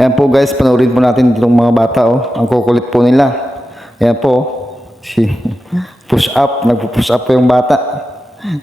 Ayan po guys, panoorin po natin itong mga bata oh. Ang kukulit po nila. Ayan po. Si push up, nagpo-push up po yung bata.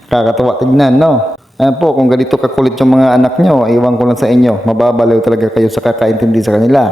Kakatawa tignan, no? Ayan po, kung ganito kakulit yung mga anak nyo, iwan ko lang sa inyo. Mababaliw talaga kayo sa kakaintindi sa kanila.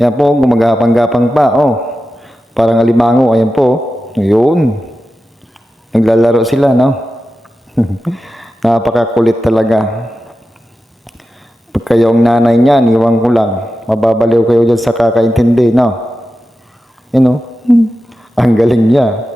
Ayan po, gumagapang-gapang pa, oh. Parang alimango, ayan po. Yun. Naglalaro sila, no? Napakakulit talaga. Kayo ang nanay niyan, iwan ko lang. Mababaliw kayo dyan sa kakaintindi, no? You know? Ang galing niya.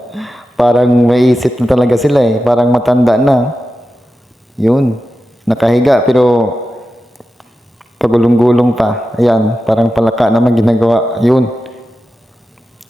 Parang may isip na talaga sila eh. Parang matanda na. Yun. Nakahiga pero pagulong-gulong pa. Ayan, parang palaka naman ginagawa. Yun.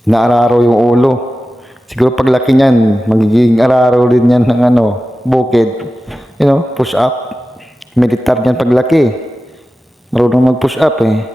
Naararo yung ulo. Siguro paglaki niyan, magiging araro din yan ng ano, bukid. You know, push up. Militar niyan paglaki. Marunong mag-push up eh.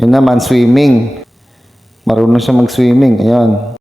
Yun naman, swimming. Marunong siya mag-swimming. Ayan.